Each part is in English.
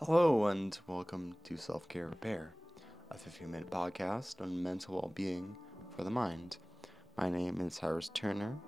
Hello, and welcome to Self Care Repair, a 15 minute podcast on mental well being for the mind. My name is Harris Turner,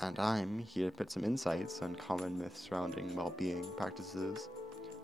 and I'm here to put some insights on common myths surrounding well being practices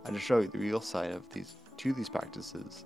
and to show you the real side of these to these practices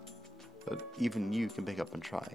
that even you can pick up and try.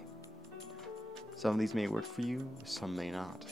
Some of these may work for you, some may not.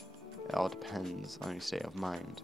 It all depends on your state of mind.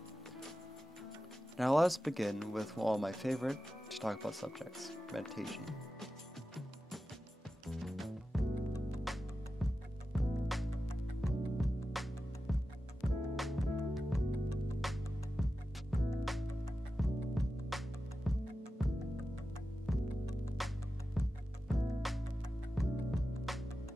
Now let's begin with one of my favorite to talk about subjects meditation.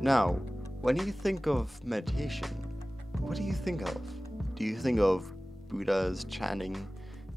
Now, when you think of meditation, what do you think of? Do you think of Buddhas chanting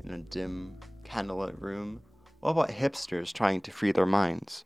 in a dim, candlelit room? What about hipsters trying to free their minds?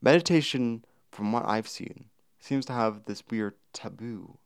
Meditation, from what I've seen, seems to have this weird taboo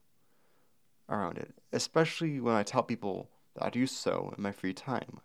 around it, especially when I tell people that I do so in my free time.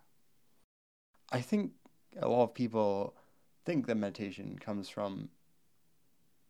I think a lot of people think that meditation comes from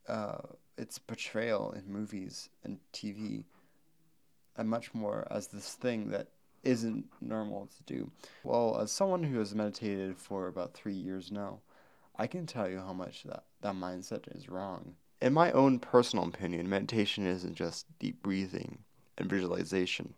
uh, its portrayal in movies and TV, and much more as this thing that isn't normal to do. Well, as someone who has meditated for about three years now, I can tell you how much that, that mindset is wrong. In my own personal opinion, meditation isn't just deep breathing and visualization.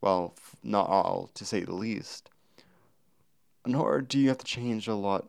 Well, not all, to say the least. Nor do you have to change a lot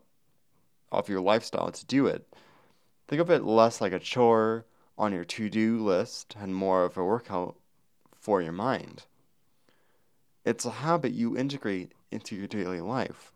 of your lifestyle to do it. Think of it less like a chore on your to do list and more of a workout for your mind. It's a habit you integrate into your daily life.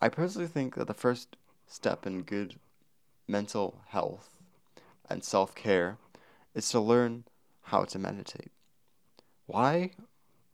I personally think that the first step in good mental health and self care is to learn how to meditate. Why?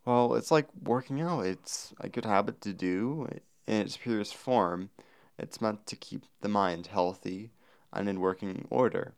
Well, it's like working out. It's a good habit to do in its purest form. It's meant to keep the mind healthy and in working order.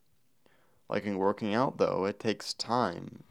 Like in working out, though, it takes time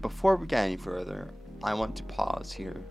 Before we get any further, I want to pause here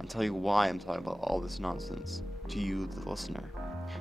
and tell you why I'm talking about all this nonsense to you, the listener,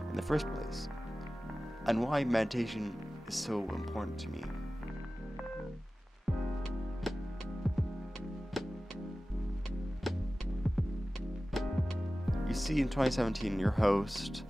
in the first place, and why meditation is so important to me. See, in 2017, your host,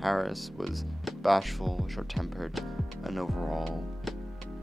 Harris, was bashful, short tempered, and overall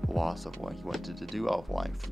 loss of what he wanted to do out of life.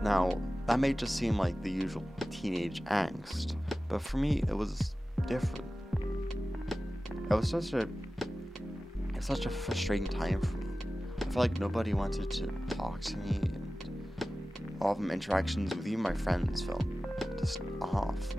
Now, that may just seem like the usual teenage angst, but for me, it was different. It was such a, it was such a frustrating time for me. I felt like nobody wanted to talk to me, and all of my interactions with even my friends felt just off.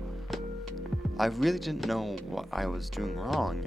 I really didn't know what I was doing wrong,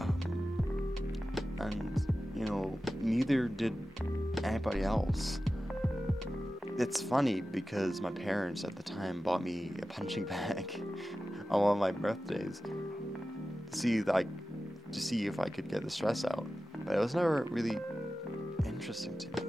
um, and you know, neither did anybody else it's funny because my parents at the time bought me a punching bag on one of my birthdays to see like to see if I could get the stress out. But it was never really interesting to me.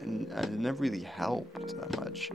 And, and it never really helped that much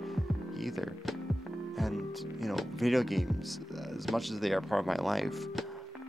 either. And, you know, video games, as much as they are part of my life,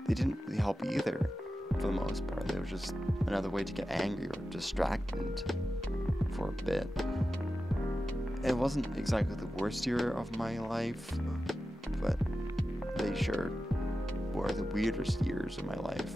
they didn't really help either for the most part. They were just another way to get angry or distracted for a bit it wasn't exactly the worst year of my life, but they sure were the weirdest years of my life.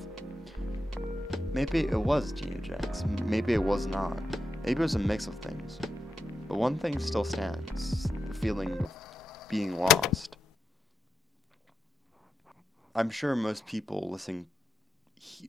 Maybe it was teenage angst, maybe it was not. Maybe it was a mix of things. But one thing still stands feeling being lost. I'm sure most people listening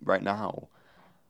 right now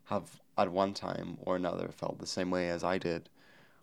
have at one time or another felt the same way as I did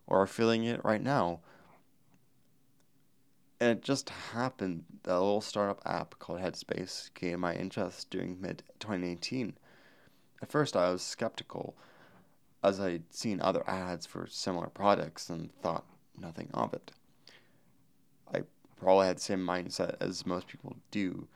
or are feeling it right now. And it just happened that a little startup app called Headspace gained my interest during mid 2018. At first, I was skeptical, as I'd seen other ads for similar products and thought nothing of it. Probably had the same mindset as most people do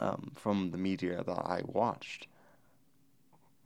um, from the media that I watched.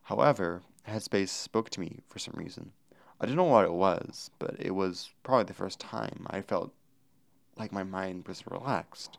However, Headspace spoke to me for some reason. I don't know what it was, but it was probably the first time I felt like my mind was relaxed.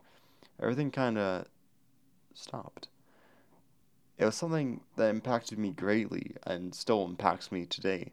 Everything kind of stopped. It was something that impacted me greatly and still impacts me today.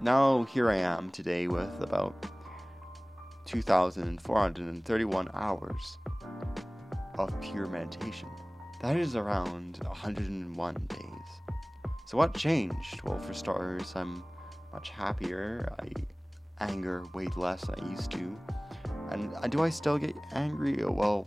Now, here I am today with about 2,431 hours of pure meditation. That is around 101 days. So, what changed? Well, for starters, I'm much happier. I anger way less than I used to. And uh, do I still get angry? Well,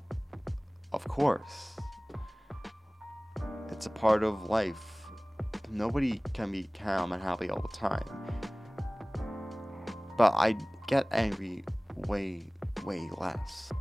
of course. It's a part of life. Nobody can be calm and happy all the time. But I get angry way, way less.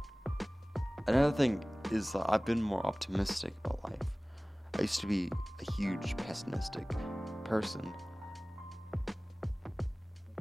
Another thing is that I've been more optimistic about life. I used to be a huge pessimistic person.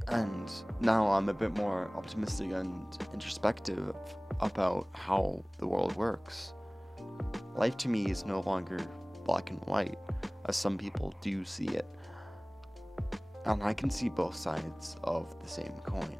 And now I'm a bit more optimistic and introspective about how the world works. Life to me is no longer black and white, as some people do see it. And I can see both sides of the same coin.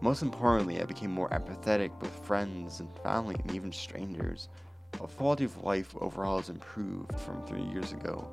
Most importantly, I became more empathetic with friends and family and even strangers. The quality of life overall has improved from three years ago.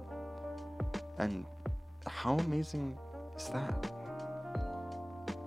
And how amazing is that?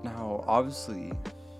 Now, obviously,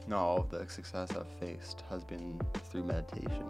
not all of the success I've faced has been through meditation.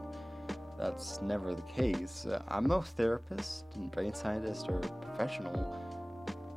That's never the case. I'm no therapist and brain scientist or professional.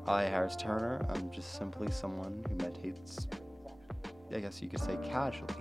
I, Harris Turner, I'm just simply someone who meditates I guess you could say casually.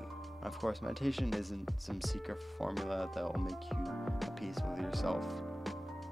Of course, meditation isn't some secret formula that will make you at peace with yourself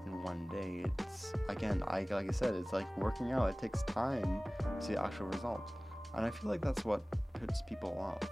in one day. It's again, I like I said, it's like working out. It takes time to see actual results, and I feel like that's what puts people off.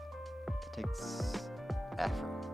It takes effort.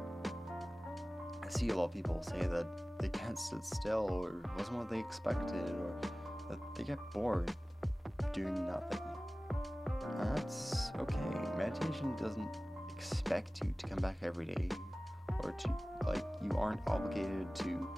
I see a lot of people say that they can't sit still, or it wasn't what they expected, or that they get bored doing nothing. That's okay. Meditation doesn't expect you to come back every day or to, like, you aren't obligated to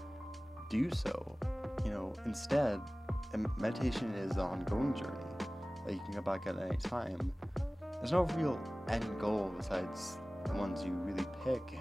do so. You know, instead, meditation is an ongoing journey that you can come back at any time. There's no real end goal besides the ones you really pick,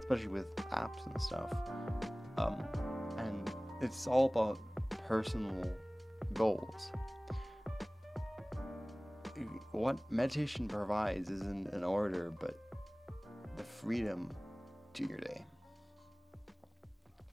especially with apps and stuff. Um, and it's all about personal goals what meditation provides isn't an order, but the freedom to your day.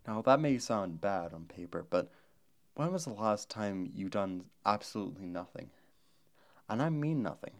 Now, that may sound bad on paper, but when was the last time you done absolutely nothing? And I mean nothing.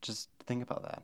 Just think about that.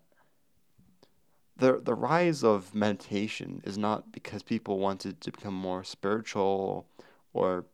The, the rise of meditation is not because people wanted to become more spiritual or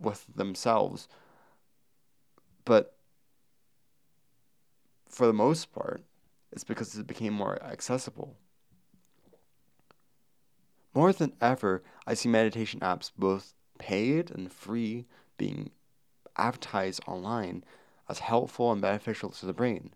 with themselves, but for the most part, it's because it became more accessible. More than ever, I see meditation apps, both paid and free, being advertised online as helpful and beneficial to the brain.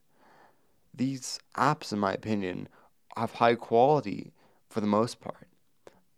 These apps, in my opinion, have high quality for the most part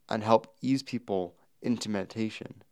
and help ease people into meditation.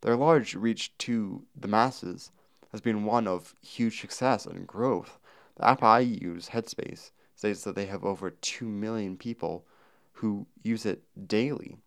Their large reach to the masses has been one of huge success and growth. The app I use, Headspace, states that they have over 2 million people who use it daily,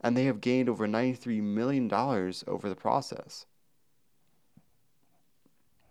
and they have gained over $93 million over the process.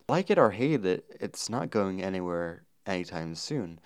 Like it or hate it, it's not going anywhere anytime soon.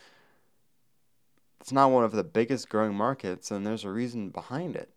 It's not one of the biggest growing markets, and there's a reason behind it.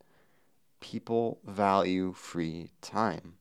People value free time.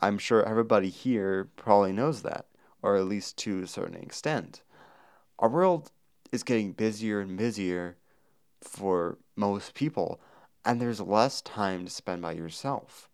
I'm sure everybody here probably knows that, or at least to a certain extent. Our world is getting busier and busier for most people, and there's less time to spend by yourself.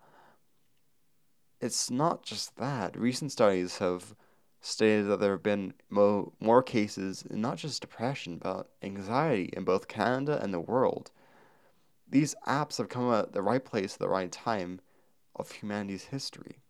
It's not just that. Recent studies have stated that there have been mo- more cases, not just depression, but anxiety in both Canada and the world. These apps have come at the right place at the right time of humanity's history.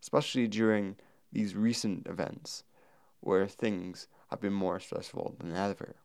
especially during these recent events where things have been more stressful than ever.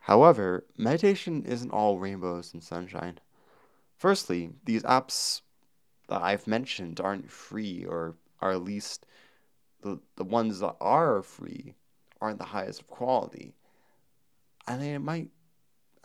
However, meditation isn't all rainbows and sunshine. Firstly, these apps that I've mentioned aren't free, or are at least the, the ones that are free aren't the highest of quality. And they might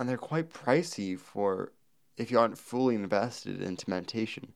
and they're quite pricey for if you aren't fully invested into meditation.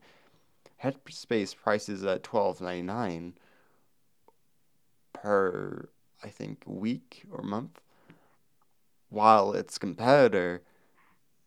Headspace prices at twelve ninety nine per I think week or month, while its competitor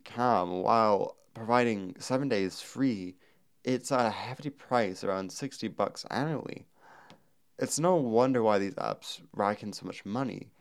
Calm, while providing seven days free, it's at a hefty price around sixty bucks annually. It's no wonder why these apps rack in so much money.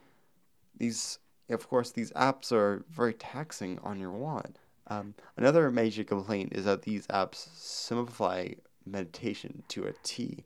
These, of course, these apps are very taxing on your wallet. Um, another major complaint is that these apps simplify meditation to a T.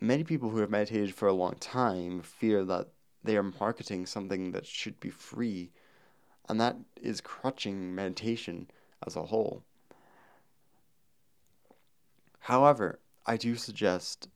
Many people who have meditated for a long time fear that they are marketing something that should be free, and that is crutching meditation as a whole. However, I do suggest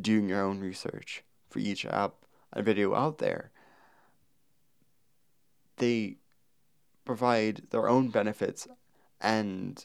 doing your own research for each app and video out there. They provide their own benefits and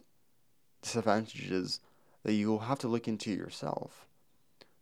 disadvantages that you'll have to look into yourself.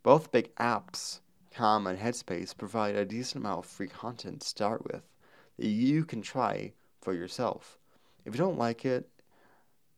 Both big apps, Calm and Headspace, provide a decent amount of free content to start with that you can try for yourself. If you don't like it,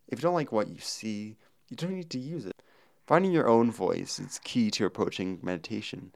if you don't like what you see, you don't need to use it. Finding your own voice is key to approaching meditation.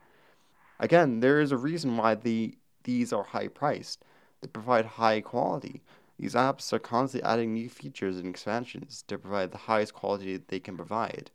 Again, there is a reason why the these are high priced. They provide high quality. These apps are constantly adding new features and expansions to provide the highest quality they can provide.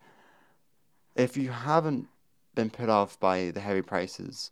If you haven't been put off by the heavy prices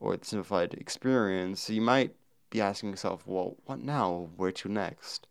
or the simplified experience, you might be asking yourself, well, what now? Where to next?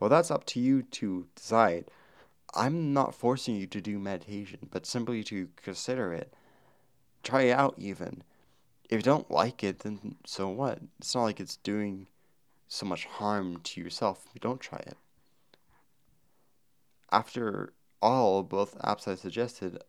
Well, that's up to you to decide. I'm not forcing you to do meditation, but simply to consider it. Try it out, even. If you don't like it, then so what? It's not like it's doing so much harm to yourself if you don't try it. After all, both apps I suggested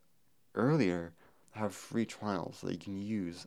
earlier have free trials that you can use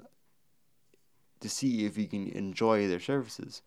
to see if you can enjoy their services.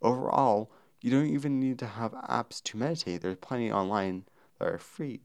Overall, you don't even need to have apps to meditate. There's plenty online that are free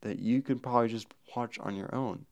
that you can probably just watch on your own.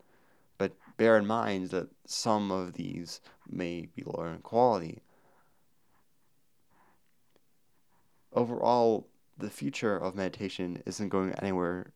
Bear in mind that some of these may be lower in quality. Overall, the future of meditation isn't going anywhere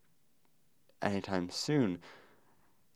anytime soon.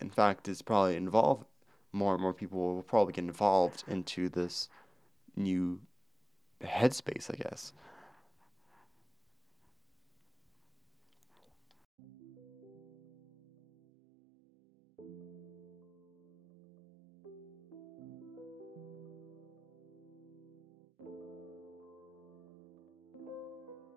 In fact, it's probably involved more and more people will probably get involved into this new headspace, I guess.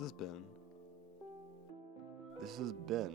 Has been. This has been.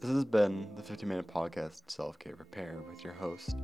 This has been the 50 minute podcast Self Care Repair with your host,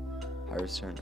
Harris Turner,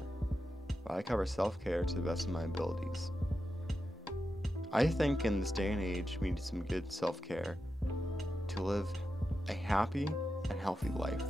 where I cover self care to the best of my abilities. I think in this day and age, we need some good self care to live a happy and healthy life.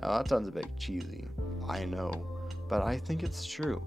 Now, that sounds a bit cheesy, I know, but I think it's true.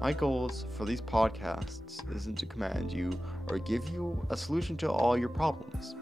My goals for these podcasts isn't to command you or give you a solution to all your problems.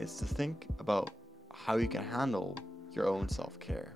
It's to think about how you can handle your own self care.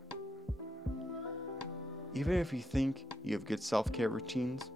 Even if you think you have good self care routines,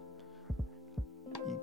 you,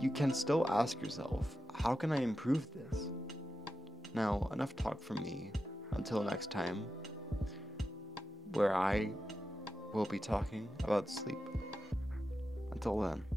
you can still ask yourself, how can I improve this? Now, enough talk from me. Until next time, where I will be talking about sleep. til den.